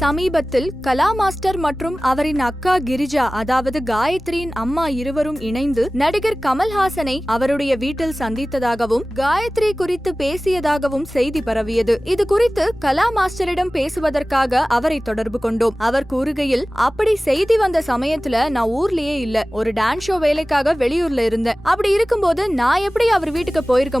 சமீபத்தில் கலா மாஸ்டர் மற்றும் அவரின் அக்கா கிரிஜா அதாவது காயத்ரியின் அம்மா இருவரும் இணைந்து நடிகர் கமல்ஹாசனை அவருடைய வீட்டில் சந்தித்ததாகவும் காயத்ரி குறித்து பேசியதாகவும் செய்தி பரவியது. இது குறித்து கலா மாஸ்டரிடம் பேசுவதற்காக அவரை தொடர்பு கொண்டோம். அவர் கூறுகையில் அப்படி செய்தி வந்த சமயத்துல நான் ஊர்லயே இல்ல. ஒரு டான்ஸ் ஷோ வேலைக்காக வெளியூர்ல இருந்தேன். அப்படி இருக்கும்போது நான் எப்படி அவர் வீட்டுக்கு போயிருக்க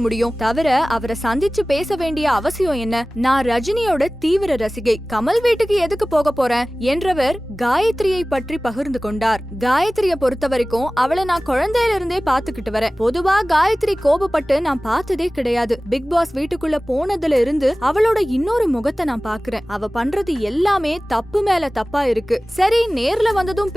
முடியும்? தவிர அவரை சந்திச்சு பேச வேண்டிய அவசியம் என்ன? நான் ரஜினியோட தீவிர ரசிகை. கமல் வீட்டுக்கு எதுக்கு போக போறேன் என்றவர் காயத்ரியை பற்றி பகிர்ந்து கொண்டார். காயத்ரிய பொறுத்த வரைக்கும் அவளை நான் குழந்தையில இருந்தே பாத்துக்கிட்டு வரேன். பொதுவா காயத்ரி கோபப்பட்டு நான் பார்த்ததே கிடையாது. பிக் பாஸ் வீட்டுக்குள்ள போனதுல இருந்து அவளோட இன்னொரு முகத்தை நான் பாக்குறேன் அவ பண்றது எல்லாமே தப்பு மேல தப்பா இருக்கு. சரி நேர்ல வந்ததும்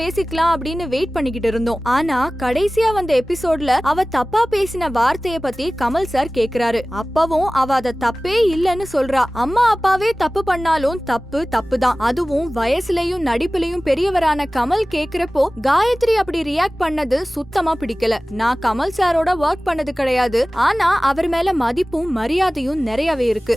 பேசிக்கலாம் அப்படின்னு வெயிட் பண்ணிக்கிட்டு இருந்தோம். ஆனா கடைசியா வந்த எபிசோட்ல அவ தப்பா பேசின வார்த்தைய பத்தி கமல் சார் கேக்குறாரு. அப்பவும் அவ அத தப்பே இல்லன்னு சொல்றா. அம்மா அப்பாவே தப்பு பண்ணாலும் தப்பு தப்பு தான் அதுவும் வயசுலயும் நடிப்புலயும் பெரியவரான கமல் கேக்குறப்போ காயத்ரி அப்படி ரியாக்ட் பண்ணது சுத்தமா பிடிக்கல. நான் கமல் சாரோட ஒர்க் பண்ணது கிடையாது. ஆனா அவர் மேல மதிப்பும் மரியாதையும் நிறையவே இருக்கு.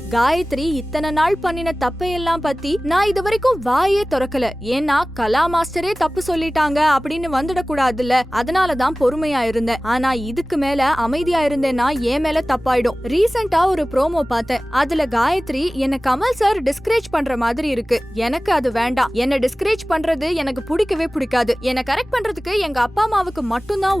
காயத்ரி இத்தனை நாள் பண்ணின தப்பையெல்லாம் பத்தி நான் இது வரைக்கும் வாயே திறக்கல. ஏன்னா கலா மாஸ்டரே தப்பு சொல்லிட்டாங்க அப்படின்னு வந்துடக்கூடாதுல்ல. அதனாலதான் பொறுமையா இருந்தேன். ஆனா இதுக்கு மேல அமைதியா இருந்தேன்னா என் மேல தப்பாயிடும். ரீசெண்டா ஒரு ப்ரோமோ பார்த்தேன். அதுல காயத்ரி என்ன கமல் சார் டிஸ்கரேஜ் பண்ற மாதிரி இருக்கு. எனக்கு எனக்கு அது வேண்டாம். என்ன டிஸ்கரேஜ் பண்றது எனக்கு பிடிக்கவே பிடிக்காது. என்ன கரெக்ட் பண்றதுக்கு எங்க அப்பா அம்மாவுக்கு மட்டும்தான்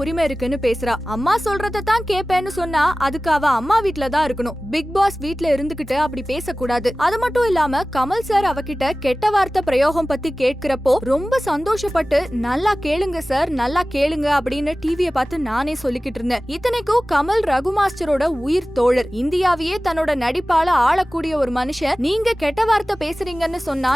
உரிமை இருக்குன்னு பேசுறா. அம்மா சொல்றத தான் கேப்பேன்னு சொன்னா அதுக்கு அவ அம்மா வீட்ல தான் இருக்கணும். பிக் பாஸ் வீட்ல இருந்துகிட்டு அப்படி பேசக்கூடாது. அது மட்டும் இல்லாம கமல் சார் அவகிட்ட கெட்ட வார்த்தை பிரயோகம் பத்தி கேட்கிறப்போ ரொம்ப சந்தோஷப்பட்டு நல்லா கேளுங்க சார் நல்லா கேளுங்க அப்படின்னு டிவிய பார்த்து நானே சொல்லிக்கிட்டு இருந்தேன். இத்தனைக்கும் கமல் ரகு மாஸ்டரோட உயிர் தோழர். இந்தியாவையே தன்னோட நடிப்பால ஆளக்கூடிய ஒரு மனுஷன். நீங்க கெட்ட வார்த்தை பேசுறீங்கன்னு சொன்னா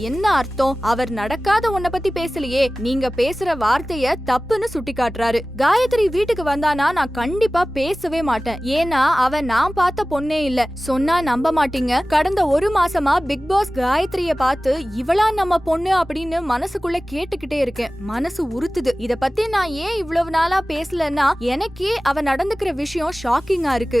என்ன அர்த்தம்? அவர் நடக்காத உன்ன பத்தி பேசலையே. நீங்க பேசுற வார்த்தைய தப்புன்னு சுட்டி காட்டுறாரு காயத்ரி வீட்டுக்கு வந்தானா நான் கண்டிப்பா பேசவே மாட்டேன். ஏன்னா அவ நான் பார்த்த பொண்ணே இல்ல. சொன்னா நம்ப மாட்டீங்க. கடந்த ஒரு மாசமா பிக் பாஸ் காயத்ரிய பார்த்து இவளா நம்ம பொண்ணு அப்படின்னு மனசுக்குள்ள கேட்டுக்கிட்டே இருக்கேன். மனசு உறுத்துது. இத பத்தி நான் ஏன் இவ்வளவு நாளா பேசலன்னா எனக்கே அவ நடந்துக்கிற விஷயம் ஷாக்கிங்கா இருக்கு.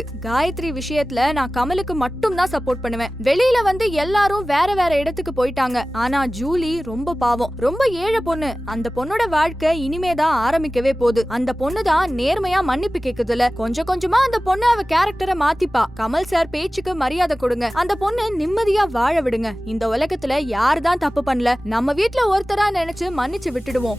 காயத்ரி விஷயத்துல நான் கமலுக்கு மட்டும் தான் சப்போர்ட் பண்ணுவேன். வெளியில வந்து எல்லாரும் வேற வேற இடத்துக்கு போயிட்டாங்க. ஆனா ஜூலி ரொம்ப பாவம். ரொம்ப ஏழை பொண்ணு. அந்த பொண்ணோட வாழ்க்கை இனிமே தான் ஆரம்பிக்கவே போகுது. அந்த பொண்ணு தான் நேர்மையா மன்னிப்பு கேக்குதுல. கொஞ்சம் கொஞ்சமா அந்த பொண்ணு அவ கேரக்டரை மாத்திப்பா. கமல் சார் பேச்சுக்கு மரியாதை கொடுங்க. அந்த பொண்ணு நிம்மதியா வாழ விடுங்க. இந்த உலகத்துல யாருதான் தப்பு பண்ணல. நம்ம வீட்ல ஒருத்தரா நினைச்சு மன்னிச்சு விட்டுடுவோம்.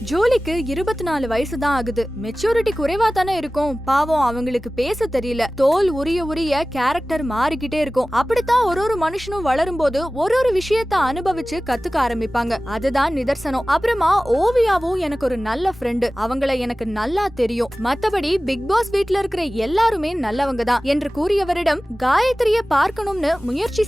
ஜூலிக்கு இருபத்தி நாலு வயசு தான் ஆகுது. மெச்சூரிட்டி குறைவா தானே இருக்கும். பாவம் அவங்களுக்கு பேச தெரியல. தோல் உரிய உரிய கேரக்டர் மாறிக்கிட்டே இருக்கும். அப்படித்தான் ஒரு ஒரு மனுஷனும் வளரும் போது ஒரு ஒரு விஷயத்த அனுபவிச்சு கத்துக்க ஆரம்பிப்பாங்க. அதுதான் நிதர்சனம். அப்புறமா ஓவியாவும் எனக்கு ஒரு நல்ல ஃப்ரெண்டு அவங்கள எனக்கு நல்லா தெரியும். மத்தபடி பிக் பாஸ் வீட்ல இருக்கிற எல்லாருமே நல்லவங்க தான் என்று கூறியவரிடம் காயத்ரிய பார்க்கணும்னு முயற்சி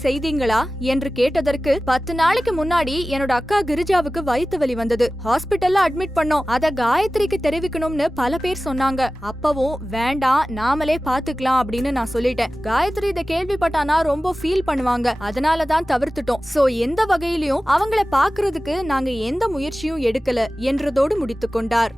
செய்தீங்களா? என்று கேட்டதற்கு பத்து நாளைக்கு முன்னாடி என்னோட அக்கா கிரிஜாவுக்கு வயிற்று வலி வந்தது. ஹாஸ்பிட்டல்ல அட்மிட் பண்ணோம். அத காயத்ரிக்கு தெரிவிக்கணும்னு பல பேர் சொன்னாங்க. அப்பவும் வேண்டாம் நாமளே பாத்துக்கலாம் அப்படின்னு நான் சொல்லிட்டேன். காயத்ரி இதை கேள்விப்பட்டானா ரொம்ப ஃபீல் பண்ணுவாங்க. அதனாலதான் தவிர்த்துட்டோம். சோ எந்த வகையிலயும் அவங்கள பாக்குறதுக்கு நாங்க எந்த முயற்சியும் எடுக்கல என்றதோடு முடித்துக் கொண்டார்.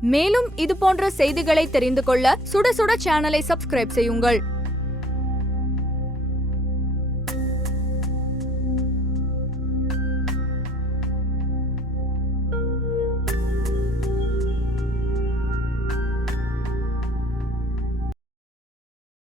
மேலும் இது போன்ற செய்திகளை தெரிந்து கொள்ள சுட சுட சேனலை சப்ஸ்கிரைப் செய்யுங்கள்.